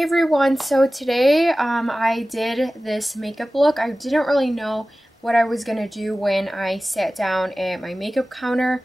Hey everyone, so today um, I did this makeup look. I didn't really know what I was going to do when I sat down at my makeup counter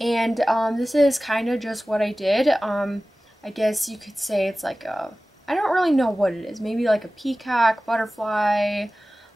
and um, this is kind of just what I did. Um, I guess you could say it's like a, I don't really know what it is, maybe like a peacock, butterfly.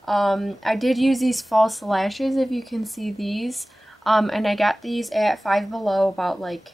Um, I did use these false lashes if you can see these um, and I got these at Five Below about like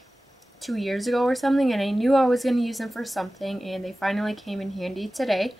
two years ago or something and I knew I was going to use them for something and they finally came in handy today.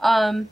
Um,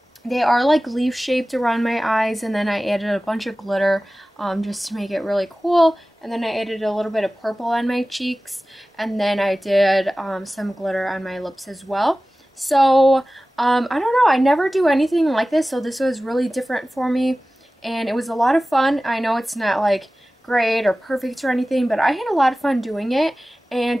they are like leaf shaped around my eyes and then I added a bunch of glitter um, just to make it really cool and then I added a little bit of purple on my cheeks and then I did um, some glitter on my lips as well. So um, I don't know, I never do anything like this so this was really different for me and it was a lot of fun. I know it's not like great or perfect or anything, but I had a lot of fun doing it and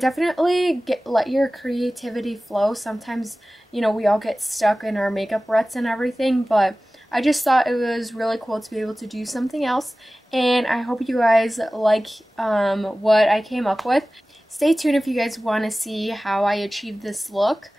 definitely get let your creativity flow. Sometimes, you know, we all get stuck in our makeup ruts and everything, but I just thought it was really cool to be able to do something else and I hope you guys like um, what I came up with. Stay tuned if you guys want to see how I achieved this look.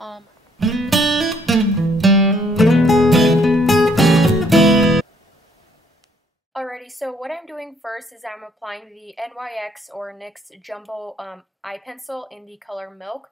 Um, Alrighty, so what I'm doing first is I'm applying the NYX or NYX Jumbo um, Eye Pencil in the color Milk.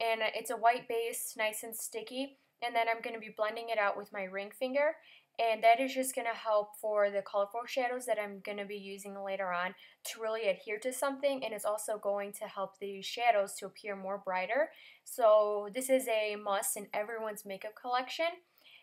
And it's a white base, nice and sticky. And then I'm going to be blending it out with my ring finger. And that is just going to help for the colorful shadows that I'm going to be using later on to really adhere to something. And it's also going to help the shadows to appear more brighter. So this is a must in everyone's makeup collection.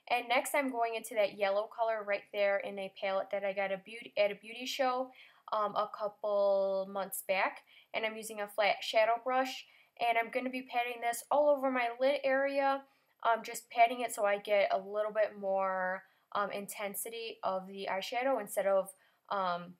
And next I'm going into that yellow color right there in a palette that I got a beauty at a beauty show um, a couple months back. And I'm using a flat shadow brush. And I'm going to be patting this all over my lid area. Um, just patting it so I get a little bit more um, intensity of the eyeshadow instead of um,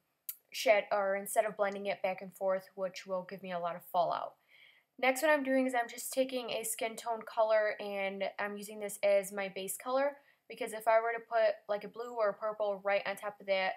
shed or instead of blending it back and forth, which will give me a lot of fallout. Next what I'm doing is I'm just taking a skin tone color and I'm using this as my base color because if I were to put like a blue or a purple right on top of that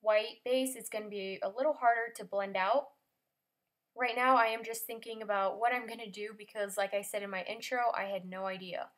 white base, it's going to be a little harder to blend out. Right now I am just thinking about what I'm going to do because like I said in my intro, I had no idea.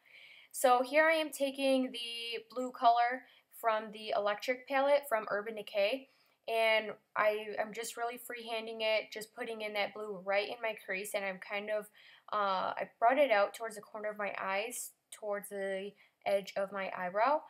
So here I am taking the blue color from the electric palette from Urban Decay and I am just really freehanding it, just putting in that blue right in my crease, and I'm kind of, uh, I brought it out towards the corner of my eyes, towards the edge of my eyebrow,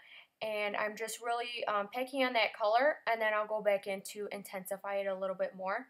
and I'm just really um, picking on that color, and then I'll go back in to intensify it a little bit more.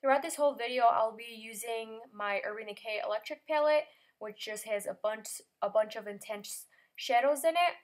Throughout this whole video, I'll be using my Urban Decay Electric Palette, which just has a bunch, a bunch of intense shadows in it,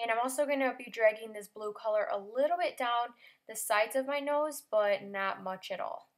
and I'm also going to be dragging this blue color a little bit down the sides of my nose, but not much at all.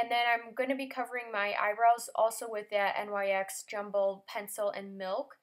And then I'm going to be covering my eyebrows also with that NYX Jumbo Pencil and Milk.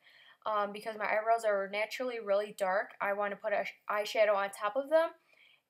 Um, because my eyebrows are naturally really dark, I want to put an eyeshadow on top of them.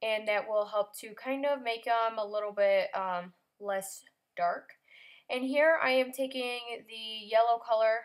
And that will help to kind of make them a little bit um, less dark. And here I am taking the yellow color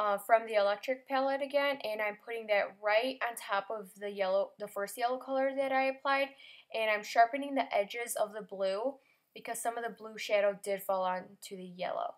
uh, from the electric palette again and I'm putting that right on top of the yellow, the first yellow color that I applied and I'm sharpening the edges of the blue because some of the blue shadow did fall onto the yellow.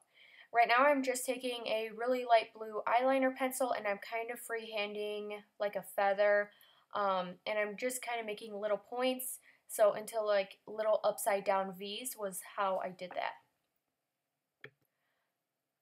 Right now I'm just taking a really light blue eyeliner pencil and I'm kind of freehanding like a feather um, and I'm just kind of making little points so until like little upside down V's was how I did that.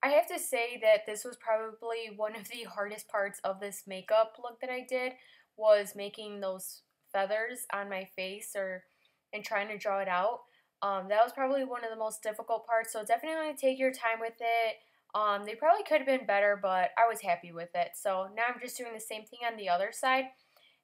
I have to say that this was probably one of the hardest parts of this makeup look that I did was making those feathers on my face or and trying to draw it out. Um, that was probably one of the most difficult parts, so definitely take your time with it. Um, they probably could have been better, but I was happy with it. So now I'm just doing the same thing on the other side.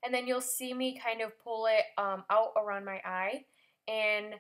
And then you'll see me kind of pull it um, out around my eye. And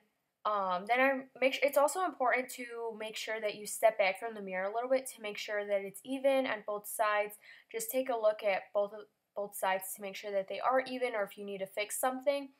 um, then I make sure it's also important to make sure that you step back from the mirror a little bit to make sure that it's even on both sides. Just take a look at both both sides to make sure that they are even or if you need to fix something.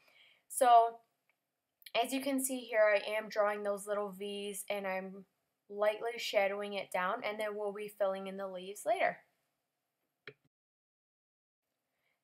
So as you can see here, I am drawing those little V's and I'm lightly shadowing it down and then we'll be filling in the leaves later.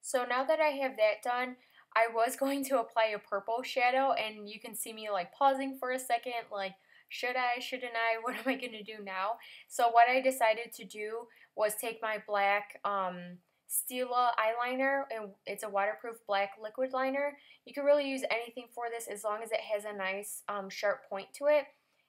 So now that I have that done, I was going to apply a purple shadow and you can see me like pausing for a second, like should I, shouldn't I, what am I going to do now? So what I decided to do was take my black um, Stila eyeliner, and it's a waterproof black liquid liner. You can really use anything for this as long as it has a nice um, sharp point to it.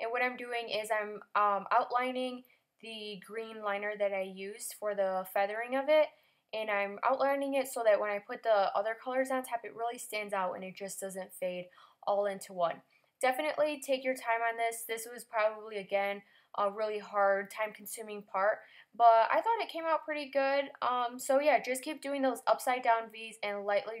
And what I'm doing is I'm um, outlining the green liner that I used for the feathering of it and I'm outlining it so that when I put the other colors on top it really stands out and it just doesn't fade all into one. Definitely take your time on this. This was probably again a really hard time consuming part but I thought it came out pretty good. Um, so yeah just keep doing those upside down V's and lightly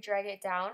drag it down.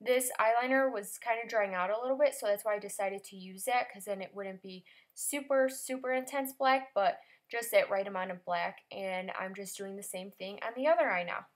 This eyeliner was kind of drying out a little bit so that's why I decided to use that because then it wouldn't be super super intense black but just that right amount of black and I'm just doing the same thing on the other eye now.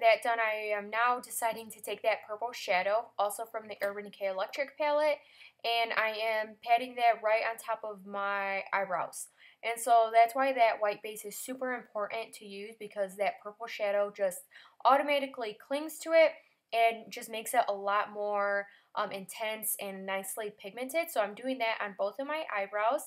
That done, I am now deciding to take that purple shadow, also from the Urban Decay Electric palette, and I am patting that right on top of my eyebrows. And so that's why that white base is super important to use because that purple shadow just automatically clings to it and just makes it a lot more um, intense and nicely pigmented. So I'm doing that on both of my eyebrows.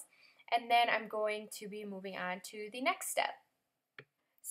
And then I'm going to be moving on to the next step.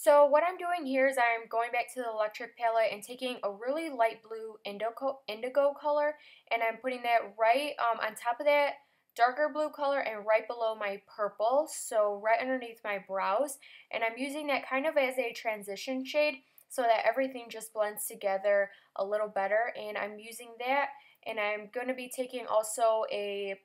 So what I'm doing here is I'm going back to the electric palette and taking a really light blue indigo, indigo color and I'm putting that right um, on top of that darker blue color and right below my purple, so right underneath my brows. And I'm using that kind of as a transition shade so that everything just blends together a little better. And I'm using that and I'm going to be taking also a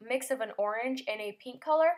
mix of an orange and a pink color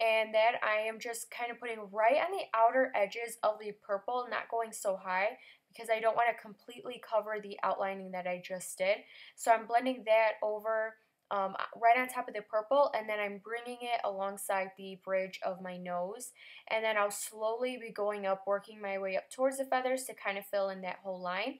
and then I am just kind of putting right on the outer edges of the purple, not going so high because I don't want to completely cover the outlining that I just did. So I'm blending that over um, right on top of the purple and then I'm bringing it alongside the bridge of my nose and then I'll slowly be going up working my way up towards the feathers to kind of fill in that whole line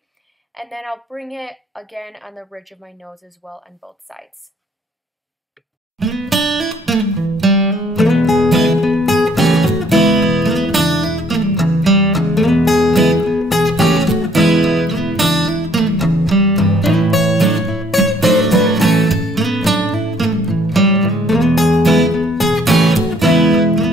and then I'll bring it again on the ridge of my nose as well on both sides.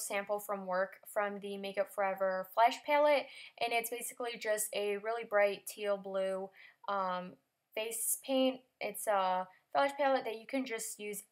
Sample from work from the Makeup Forever Flash Palette, and it's basically just a really bright teal blue um, face paint. It's a flash palette that you can just use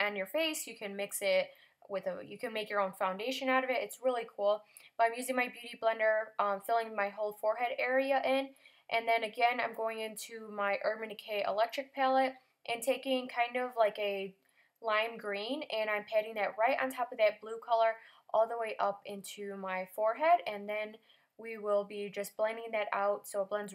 on your face. You can mix it with a, you can make your own foundation out of it. It's really cool. But I'm using my Beauty Blender, um, filling my whole forehead area in. And then again, I'm going into my Urban Decay Electric palette and taking kind of like a lime green and I'm patting that right on top of that blue color all the way up into my forehead and then we will be just blending that out so it blends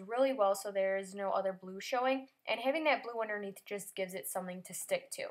really well so there is no other blue showing and having that blue underneath just gives it something to stick to.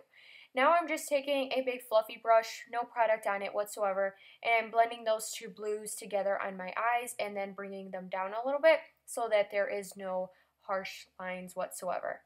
Now I'm just taking a big fluffy brush, no product on it whatsoever, and I'm blending those two blues together on my eyes and then bringing them down a little bit so that there is no harsh lines whatsoever.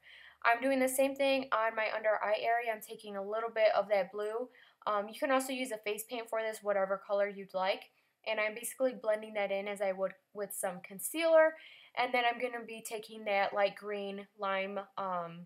I'm doing the same thing on my under eye area. I'm taking a little bit of that blue um, you can also use a face paint for this, whatever color you'd like. And I'm basically blending that in as I would with some concealer. And then I'm going to be taking that light green lime um,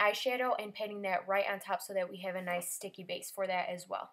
eyeshadow and painting that right on top so that we have a nice sticky base for that as well.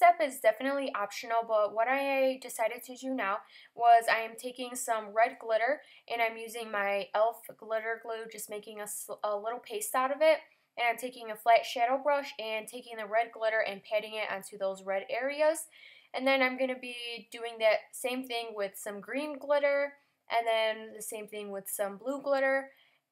Step is definitely optional, but what I decided to do now was I am taking some red glitter and I'm using my e.l.f. glitter glue, just making a, a little paste out of it. And I'm taking a flat shadow brush and taking the red glitter and patting it onto those red areas. And then I'm going to be doing that same thing with some green glitter and then the same thing with some blue glitter.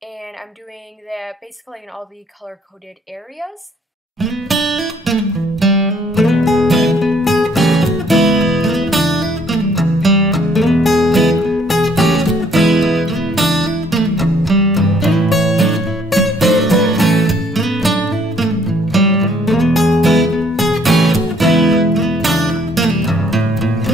And I'm doing that basically in all the color coded areas.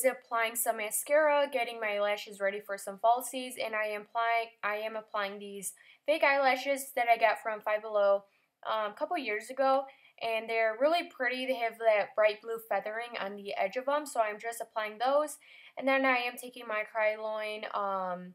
Is applying some mascara, getting my lashes ready for some falsies, and I am applying I am applying these fake eyelashes that I got from Five Below um, a couple years ago, and they're really pretty. They have that bright blue feathering on the edge of them, so I'm just applying those, and then I am taking my Kryolan um,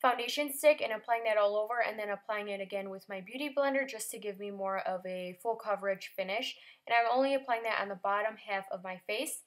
foundation stick and applying that all over and then applying it again with my beauty blender just to give me more of a full coverage finish. And I'm only applying that on the bottom half of my face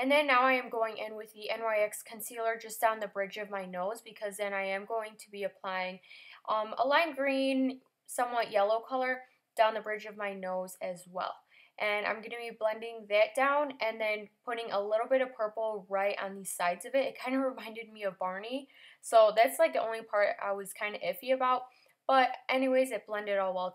and then now I am going in with the NYX concealer just down the bridge of my nose because then I am going to be applying um, a lime green, somewhat yellow color down the bridge of my nose as well. And I'm going to be blending that down and then putting a little bit of purple right on the sides of it. It kind of reminded me of Barney. So that's like the only part I was kind of iffy about. But anyways, it blended all well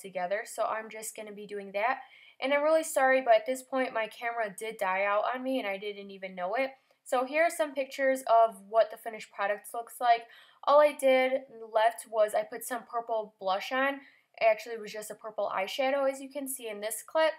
together. So I'm just going to be doing that. And I'm really sorry, but at this point my camera did die out on me and I didn't even know it. So here are some pictures of what the finished product looks like. All I did left was I put some purple blush on. It actually was just a purple eyeshadow as you can see in this clip.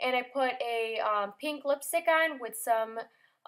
And I put a um, pink lipstick on with some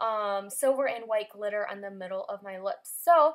um, silver and white glitter on the middle of my lips. So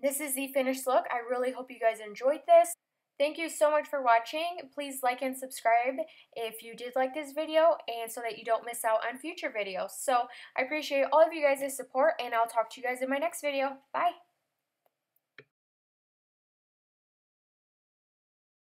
this is the finished look. I really hope you guys enjoyed this. Thank you so much for watching. Please like and subscribe if you did like this video and so that you don't miss out on future videos. So I appreciate all of you guys' support and I'll talk to you guys in my next video. Bye!